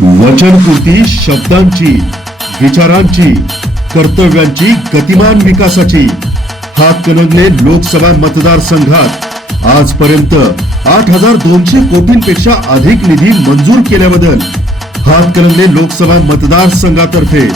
वचनपूर्ती शब्दांची विचारांची कर्तव्यांची गतिमान विकासाची. हातकणंगले लोकसभा मतदारसंघात आजपर्यंत आठ हजार दोनशे कोटींपेक्षा अधिक निधी मंजूर केल्याबद्दल हातकणंगले लोकसभा मतदारसंघातर्फे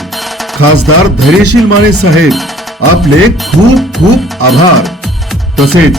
खासदार धैर्यशील माने साहेब आपले खूप खूप आभार. तसेच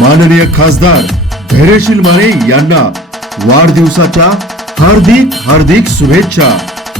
माननीय खासदार धैर्यशील माने यांना वाढदिवसाच्या हार्दिक हार्दिक शुभेच्छा.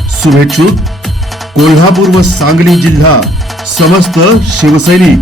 शुभेच्छुक कोल्हापूर व सांगली जिल्हा समस्त शिवसैनिक.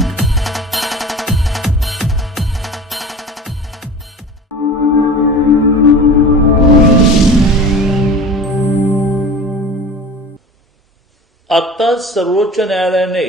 आत्ताच सर्वोच्च न्यायालयाने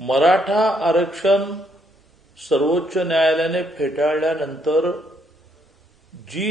मराठा आरक्षण सर्वोच्च न्यायालयाने फेटाळल्यानंतर जी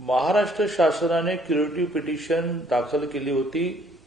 महाराष्ट्र शासनाने क्युरेटिव्ह पिटिशन दाखल केली होती.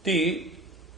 ती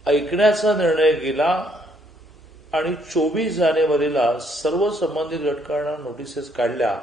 ऐकण्याचा निर्णय गेला आणि चोवीस जानेवारीला सर्व संबंधित घटकांना नोटिसेस काढल्या.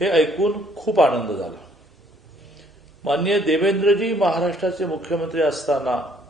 हे ऐकून खूप आनंद झाला. माननीय देवेंद्रजी महाराष्ट्राचे मुख्यमंत्री असताना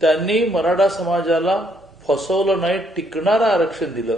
त्यांनी मराठा समाजाला फसवलं नाही टिकणारं आरक्षण दिलं.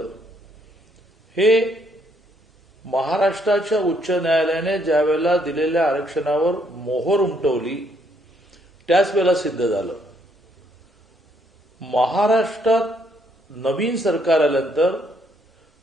हे महाराष्ट्राच्या उच्च न्यायालयाने ज्यावेळेला दिलेल्या आरक्षणावर मोहर उमटवली त्याच वेळेला सिद्ध झालं. महाराष्ट्रात नवीन सरकार आल्यानंतर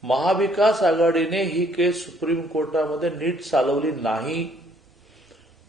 महाविकास आघाडीने ही केस सुप्रीम कोर्टामध्ये नीट चालवली नाही.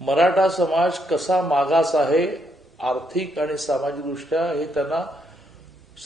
मराठा समाज कसा मागास आहे आर्थिक आणि सामाजिकदृष्ट्या हे त्यांना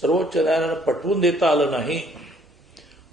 सर्वोच्च न्यायालयानं पटवून देता आलं नाही.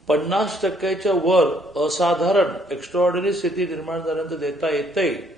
पन्नास टक्क्याच्या वर असाधारण एक्स्ट्रॉर्डिनरी स्थिती निर्माण झाल्यानंतर देता येते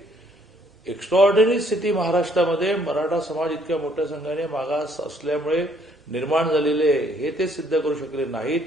एक्स्ट्रॉर्डिनरी स्थिती महाराष्ट्रामध्ये मराठा समाज इतक्या मोठ्या संघाने मागास असल्यामुळे निर्माण झालेले हे ते सिद्ध करू शकले नाहीत.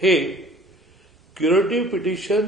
हे क्युरेटिव्ह पिटिशन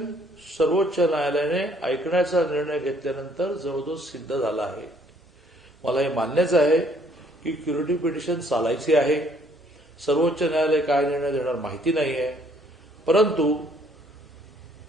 सर्वोच्च न्यायालयाने ऐकण्याचा निर्णय घेतल्यानंतर जवळजवळ सिद्ध झाला आहे. मला हे मान्यच आहे की क्युरेटिव्ह पिटिशन चालायची आहे. सर्वोच्च न्यायालय काय निर्णय देणार माहिती नाही आहे परंतु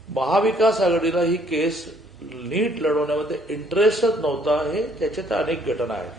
महाविकास आघाडीला ही केस नीट लढवण्यामध्ये इंटरेस्टच नव्हता हे त्याच्यात अनेक घटना आहेत.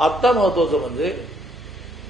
आता महत्वाचं म्हणजे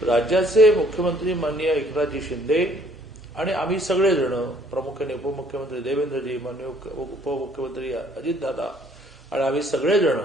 राज्याचे मुख्यमंत्री माननीय एकनाथजी शिंदे आणि आम्ही सगळेजण प्रामुख्याने उपमुख्यमंत्री देवेंद्रजी माननीय उपमुख्यमंत्री अजितदादा आणि आम्ही सगळेजण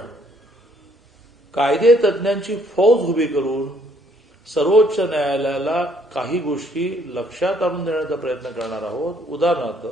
कायदे तज्ज्ञांची फौज उभी करून सर्वोच्च न्यायालयाला काही गोष्टी लक्षात आणून देण्याचा प्रयत्न करणार आहोत. उदाहरणार्थ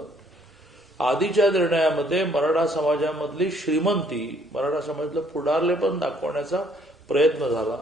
आधीच्या निर्णयामध्ये मराठा समाजामधली श्रीमंती मराठा समाजातलं पुढारले पण दाखवण्याचा प्रयत्न झाला.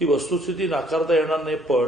ती वस्तुस्थिती नाकारता येणार नाही पण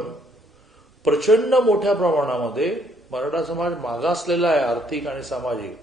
प्रचंड मोठ्या प्रमाणामध्ये मराठा समाज मागासलेला आहे आर्थिक आणि सामाजिक.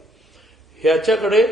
ह्याच्याकडे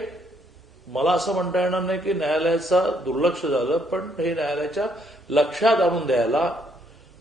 मला असं म्हणता येणार नाही की न्यायालयाचा दुर्लक्ष झालं पण हे न्यायालयाच्या लक्षात आणून द्यायला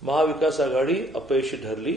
महाविकास आघाडी अपयशी ठरली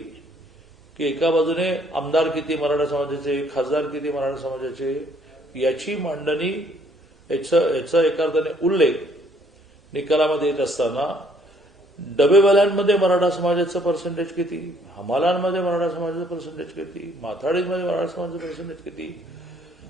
की एका बाजूने आमदार किती मराठा समाजाचे खासदार किती मराठा समाजाचे याची मांडणी याचं याचा एका अर्थाने उल्लेख निकालामध्ये येत असताना डबेवाल्यांमध्ये मराठा समाजाचं पर्सेंटेज किती हमालांमध्ये मराठा समाजाचं पर्सेंटेज किती माथाडीमध्ये मराठा समाजाचं पर्सेंटेज किती?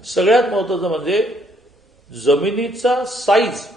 सगळ्यात महत्वाचं म्हणजे जमिनीचा साईज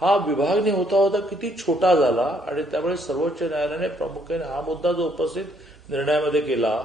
हा विभागणी होता होता किती छोटा झाला आणि त्यामुळे सर्वोच्च न्यायालयाने प्रामुख्याने हा मुद्दा जो उपस्थित निर्णयामध्ये केला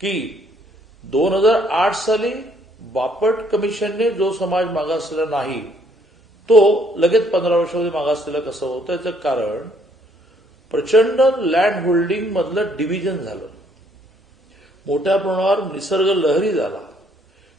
की दोन हजार आठ साली बापट कमिशनने जो समाज मागासलेला नाही तो लगेच पंधरा वर्षामध्ये मागासलेला कसं होतं? याचं कारण प्रचंड लँड होल्डिंग मधलं डिव्हिजन झालं. मोठ्या प्रमाणावर निसर्ग लहरी झाला.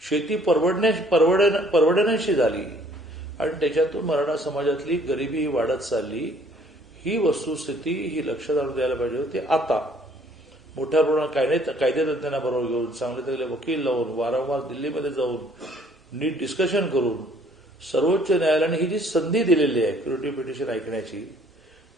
शेती परवडण्या परवड परवडण्याशी झाली. आणि त्याच्यातून मराठा समाजातली गरिबी ही वाढत चालली. ही वस्तुस्थिती ही लक्षात आणून द्यायला पाहिजे होती. आता मोठ्या प्रमाणात कायदे कायदेतज्ज्ञांना बरोबर घेऊन चांगले चांगले वकील लावून वारंवार दिल्लीमध्ये जाऊन नीट डिस्कशन करून सर्वोच्च न्यायालयाने ही जी संधी दिलेली आहे क्युरिटी पिटिशन ऐकण्याची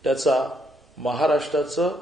त्याचा महाराष्ट्राचं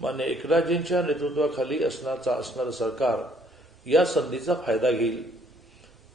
मान्य एकनाथजींच्या नेतृत्वाखाली असण्याचा असणारं सरकार या संधीचा फायदा घेईल.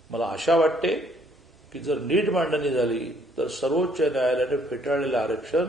मला आशा वाटते की जर नीट मांडणी झाली तर सर्वोच्च न्यायालयाने फेटाळलेलं आरक्षण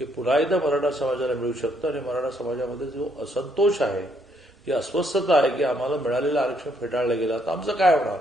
हे पुन्हा एकदा मराठा समाजाला मिळू शकतं आणि मराठा समाजामध्ये जो असंतोष आहे ती अस्वस्थता आहे की आम्हाला मिळालेलं आरक्षण फेटाळलं गेलं तर आमचं काय होणार?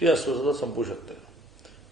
ती अस्वस्थता संपू शकते.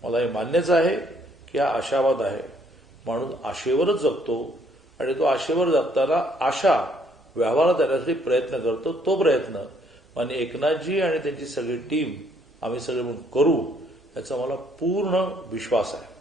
मला हे मान्यच आहे की हा आशावाद आहे. माणूस आशेवरच जगतो आणि तो आशेवर जगताना आशा व्यवहारात आणण्यासाठी प्रयत्न करतो. तो प्रयत्न मान्य एकनाथजी आणि त्यांची सगळी टीम आम्ही सगळे करू याचा मला पूर्ण विश्वास आहे.